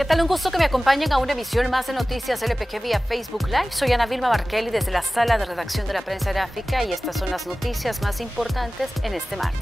¿Qué tal? Un gusto que me acompañen a una emisión más de Noticias LPG vía Facebook Live. Soy Ana Vilma Barkelli desde la sala de redacción de la prensa gráfica y estas son las noticias más importantes en este martes.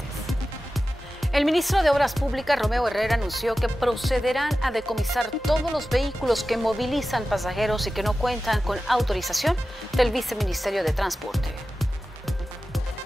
El ministro de Obras Públicas, Romeo Herrera, anunció que procederán a decomisar todos los vehículos que movilizan pasajeros y que no cuentan con autorización del Viceministerio de Transporte.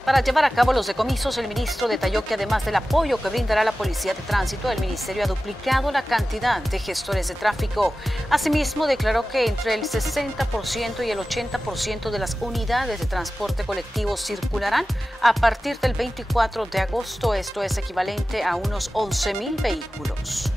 Para llevar a cabo los decomisos, el ministro detalló que además del apoyo que brindará la Policía de Tránsito, el ministerio ha duplicado la cantidad de gestores de tráfico. Asimismo, declaró que entre el 60% y el 80% de las unidades de transporte colectivo circularán a partir del 24 de agosto. Esto es equivalente a unos 11 mil vehículos.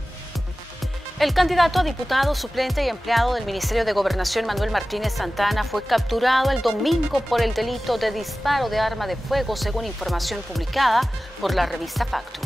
El candidato a diputado suplente y empleado del Ministerio de Gobernación Manuel Martínez Santana fue capturado el domingo por el delito de disparo de arma de fuego, según información publicada por la revista Facto.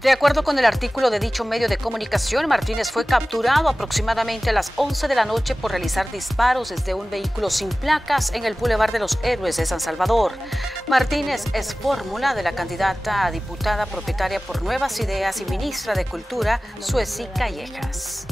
De acuerdo con el artículo de dicho medio de comunicación, Martínez fue capturado aproximadamente a las 11 de la noche por realizar disparos desde un vehículo sin placas en el Boulevard de los Héroes de San Salvador. Martínez es fórmula de la candidata a diputada propietaria por Nuevas Ideas y ministra de Cultura, Sueci Callejas.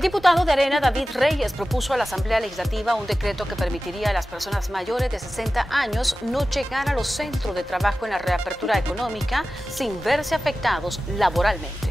El diputado de Arena, David Reyes, propuso a la Asamblea Legislativa un decreto que permitiría a las personas mayores de 60 años no llegar a los centros de trabajo en la reapertura económica sin verse afectados laboralmente.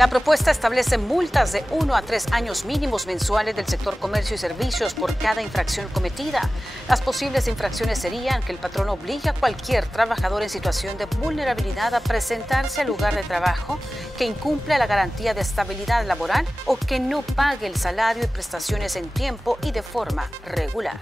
La propuesta establece multas de 1 a 3 años mínimos mensuales del sector comercio y servicios por cada infracción cometida. Las posibles infracciones serían que el patrón obligue a cualquier trabajador en situación de vulnerabilidad a presentarse al lugar de trabajo, que incumple la garantía de estabilidad laboral o que no pague el salario y prestaciones en tiempo y de forma regular.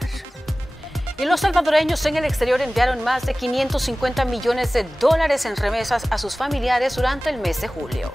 Y los salvadoreños en el exterior enviaron más de 550 millones de dólares en remesas a sus familiares durante el mes de julio.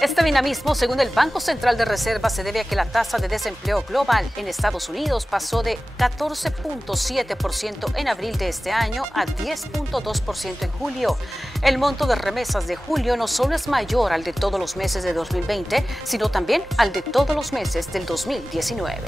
Este dinamismo, según el Banco Central de Reserva, se debe a que la tasa de desempleo global en Estados Unidos pasó de 14.7% en abril de este año a 10.2% en julio. El monto de remesas de julio no solo es mayor al de todos los meses de 2020, sino también al de todos los meses del 2019.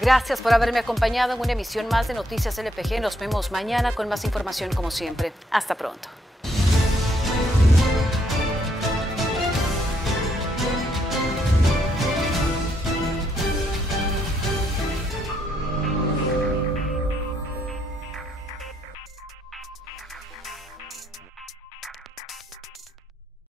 Gracias por haberme acompañado en una emisión más de Noticias LPG. Nos vemos mañana con más información como siempre. Hasta pronto.